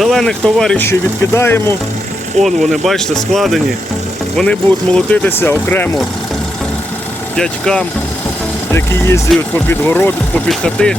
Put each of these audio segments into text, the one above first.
Зелених товаришів відкидаємо. Он вони, бачите, складені. Вони будуть молотитися окремо дядькам, які їздять по підгород, по під хати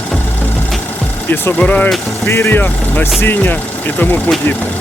і собирають пір'я, насіння і тому подібне.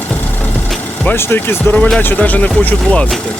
Бачите, які здоровелячі навіть не хочуть влазити.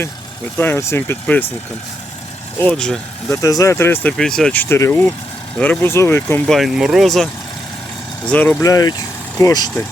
Друзі. Вітаю всім підписникам. Отже, ДТЗ 354У, гарбузовий комбайн Мороза заробляють кошти.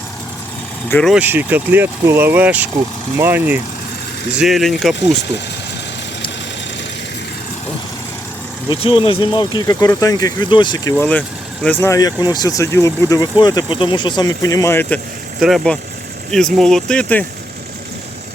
Гроші, котлетку, лавешку, мані, зелень, капусту. До цього назнімав кілька коротеньких відосиків, але не знаю, як воно все це діло буде виходити, тому що, самі розумієте, треба і змолотити,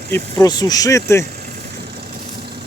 і просушити.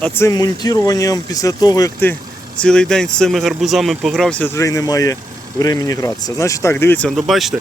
А цим монтуванням після того, як ти цілий день з цими гарбузами погрався, вже й немає времени гратися. Значить так, дивіться, ну, бачите,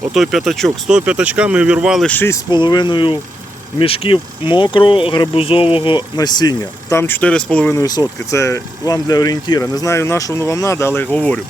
отой п'ятачок. З того п'ятачка ми вірвали 6,5 мішків мокрого гарбузового насіння. Там 4,5 сотки. Це вам для орієнтіра. Не знаю, на що воно вам треба, але говорю.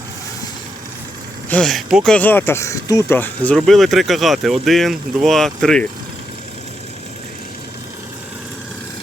По кагатах тут зробили три кагати. Один, два, три.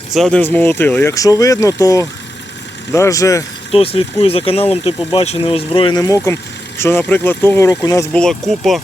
Це один змолотили. Якщо видно, то навіть хто слідкує за каналом, той побачить неозброєним оком, що, наприклад, того року у нас була купа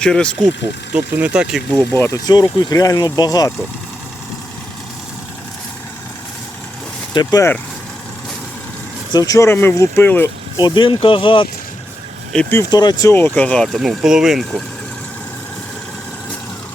через купу. Тобто не так їх було багато. Цього року їх реально багато. Тепер. Це вчора ми влупили один кагат і півтора цього кагата, ну, половинку.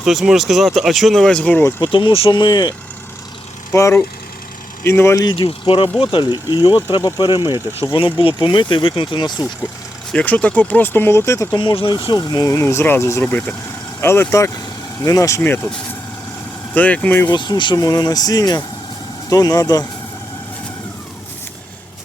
Хтось може сказати, а чого не весь город? Тому що ми пару інвалідів поработали і його треба перемити, щоб воно було помите і викинути на сушку. Якщо тако просто молотити, то можна і все ну, зразу зробити. Але так не наш метод. Так як ми його сушимо на насіння, то треба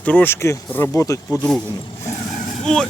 трошки працювати по-другому. Ой,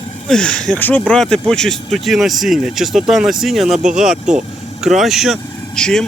Якщо брати по чистоті насіння, чистота насіння набагато краща, ніж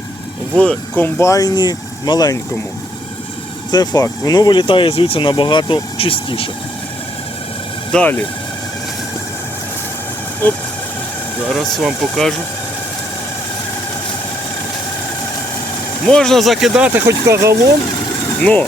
в комбайні маленькому. Це факт. Воно вилітає звідси набагато чистіше. Далі. Оп. Зараз вам покажу. Можна закидати хоч кагалом, але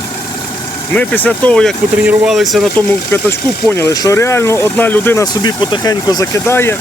ми після того, як потренувалися на тому п'ятачку, поняли, що реально одна людина собі потихеньку закидає.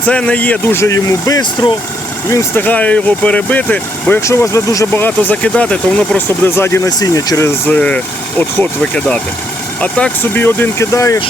Це не є дуже йому швидко, він встигає його перебити, бо якщо вас дуже багато закидати, то воно просто буде ззаді насіння через е, отход викидати. А так собі один кидаєш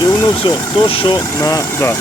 і воно все, то що надо.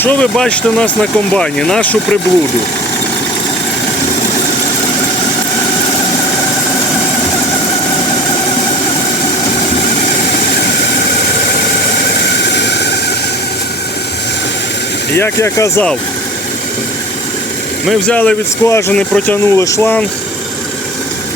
Що ви бачите у нас на комбайні? Нашу приблуду. Як я казав, ми взяли від скважини, протягнули шланг,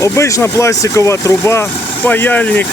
обична пластикова труба, паяльник,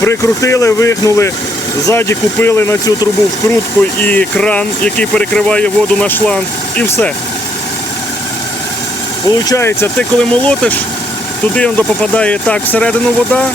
прикрутили, вигнули, ззаді купили на цю трубу вкрутку і кран, який перекриває воду на шланг, і все. Получається, ти коли молотиш, туди попадає так всередину вода,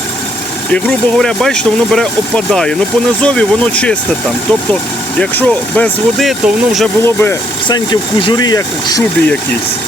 і, грубо говоря, бачите, воно бере опадає. Ну по низові воно чисте там. Тобто, якщо без води, то воно вже було би всеньке в кужурі, як в шубі якійсь.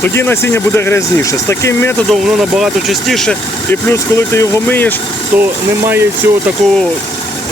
Тоді насіння буде грязніше. З таким методом воно набагато чистіше. І плюс, коли ти його миєш, то немає цього такого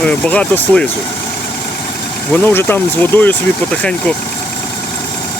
е, багато слизу. Воно вже там з водою собі потихеньку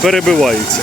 перебивається.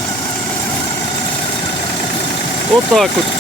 Отак от.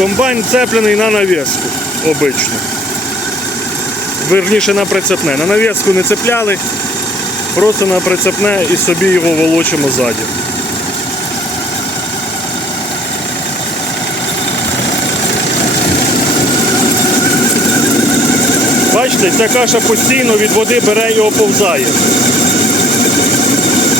Комбайн цеплений на навіску обично. Верніше на прицепне. На навіску не цепляли, просто на прицепне і собі його волочимо ззаді. Бачите, ця каша постійно від води бере і оповзає.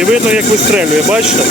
І видно, як вистрелює, бачите?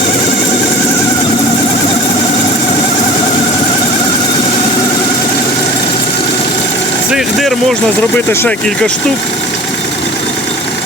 Цих дир можна зробити ще кілька штук,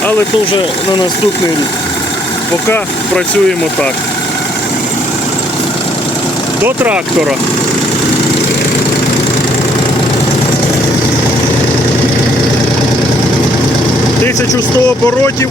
але то вже на наступний рік. Поки працюємо так. До трактора. Тисячу сто оборотів,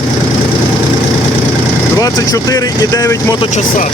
24,9 моточаса.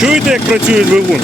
Чуєте, як працює двигун?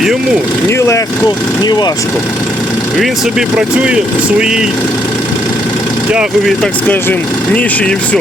Йому ні легко, ні важко. Він собі працює в своїй тяговій, так скажемо, ніші і все.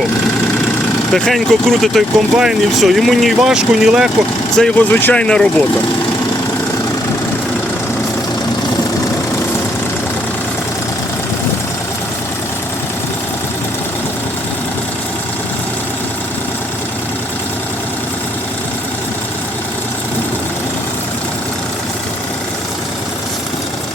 Тихенько крутить той комбайн і все. Йому ні важко, ні легко. Це його звичайна робота.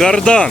Кардан.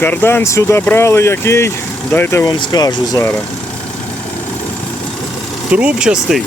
Кардан сюди брали який, дайте вам скажу зараз. Трубчастий,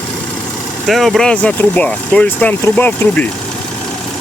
Т-образна труба. Тобто там труба в трубі.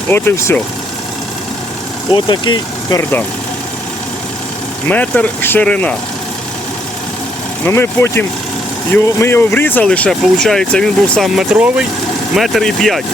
От і все. Отакий кардан. Метр ширина. Ну ми потім його, ми його врізали ще, виходить, він був сам метровий, метр і п'ять.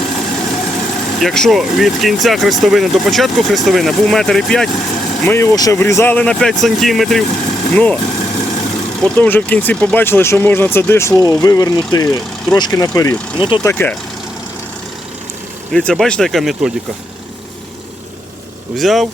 Якщо від кінця хрестовини до початку хрестовини був метр і п'ять, ми його ще врізали на 5 сантиметрів. Но потім вже в кінці побачили, що можна це дишло вивернути трошки наперед. Ну то таке. Дивіться, бачите, яка методика? Взяв.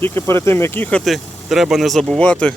Тільки перед тим як їхати, треба не забувати,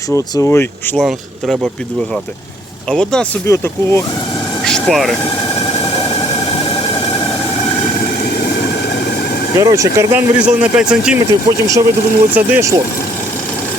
що цей шланг треба підвигати. А вода собі отакого шпари. Коротше, кардан вирізали на 5 см, потім ще видвинули це дишло.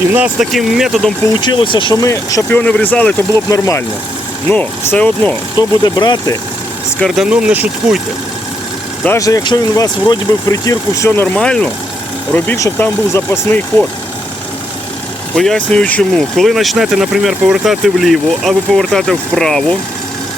І в нас таким методом вийшло, що ми, щоб його не врізали, то було б нормально. Но все одно, хто буде брати, з карданом не шуткуйте. Навіть якщо він у вас вроді би в притірку все нормально, робіть, щоб там був запасний ход. Пояснюю чому. Коли почнете, наприклад, повертати вліво, а ви повертати вправо,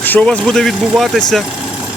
що у вас буде відбуватися?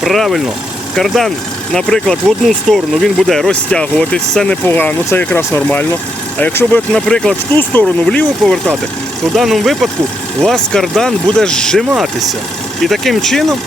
Правильно, кардан, наприклад, в одну сторону він буде розтягуватись, це непогано, це якраз нормально. А якщо будете, наприклад, в ту сторону вліво повертати, то в даному випадку у вас кардан буде зжиматися. І таким чином,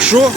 що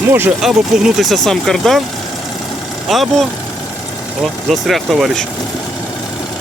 може або погнутися сам кардан, або. О, застряг товариш.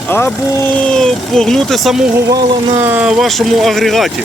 Або погнути самого вала на вашому агрегаті.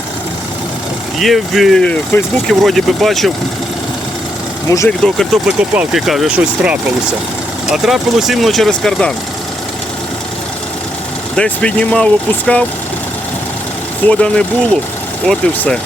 Є в Фейсбуці, вроді би бачив, мужик до картоплекопалки каже, щось трапилося. А трапилось іменно через кардан. Десь піднімав, опускав, хода не було, от і все.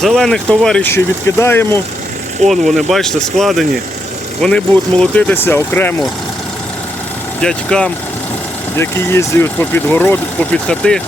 Зелених товаришів відкидаємо. Он вони, бачите, складені. Вони будуть молотитися окремо дядькам, які їздять по під город, по хати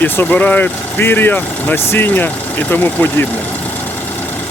і собирають пір'я, насіння і тому подібне.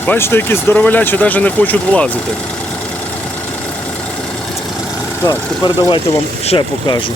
Бачите, які здоровелячі навіть не хочуть влазити. Так, тепер давайте вам ще покажу.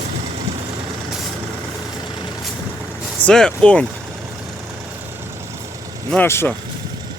Це он. Наша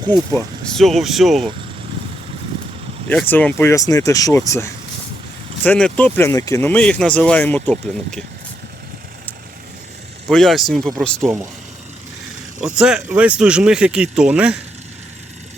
купа з цього всього. Як це вам пояснити, що це? Це не топляники, але ми їх називаємо топляники. Пояснюємо по-простому. Оце весь той жмих, який тоне.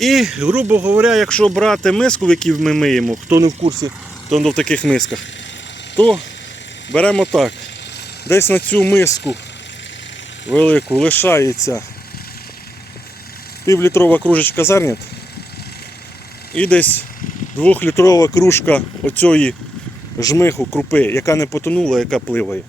І, грубо говоря, якщо брати миску, в якій ми миємо, хто не в курсі, то в таких мисках, то беремо так. Десь на цю миску велику лишається півлітрова кружечка зернят і десь двохлітрова кружка оцієї жмиху крупи, яка не потонула, яка пливає.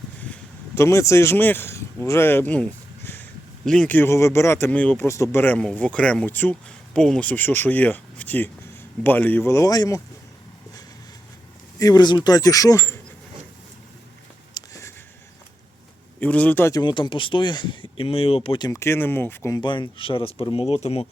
То ми цей жмих вже ну, ліньки його вибирати, ми його просто беремо в окрему цю, повністю все, що є в тій балії, виливаємо. І в результаті що? І в результаті воно там постоє, і ми його потім кинемо в комбайн, ще раз перемолотимо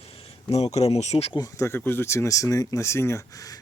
на окрему сушку, так як ось до ці насіння,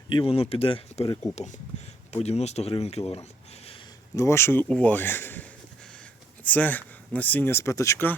і воно піде перекупом по 90 гривень кілограм. До вашої уваги, це насіння з п'ятачка,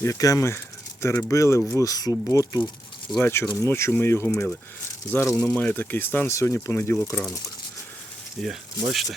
яке ми теребили в суботу вечором. Ночі ми його мили. Зараз воно має такий стан, сьогодні понеділок ранок. Є, бачите?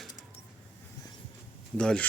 Далі.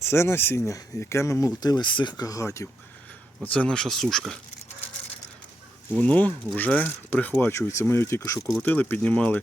Це насіння, яке ми молотили з цих кагатів. Оце наша сушка. Воно вже прихвачується. Ми його тільки що колотили, піднімали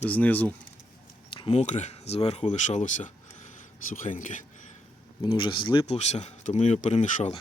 знизу мокре, зверху лишалося сухеньке. Воно вже злиплося, то ми його перемішали.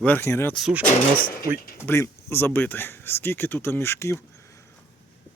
Верхній ряд сушки у нас ой, блін, забитий. Скільки тут мішків?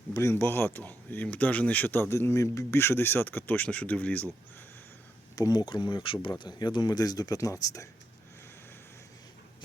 Блін, багато. І навіть не вважав. Більше десятка точно сюди влізло. По мокрому, якщо брати. Я думаю, десь до 15.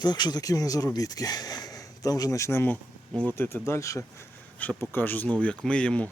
Так що такі вони заробітки. Там вже почнемо молотити далі. Ще покажу знову, як миємо,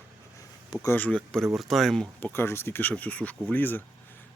покажу, як перевертаємо, покажу, скільки ще в цю сушку влізе.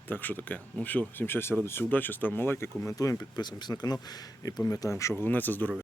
Так що таке. Ну все, всім щастя, радості, удачі, ставимо лайки, коментуємо, підписуємося на канал і пам'ятаємо, що головне це здоров'я.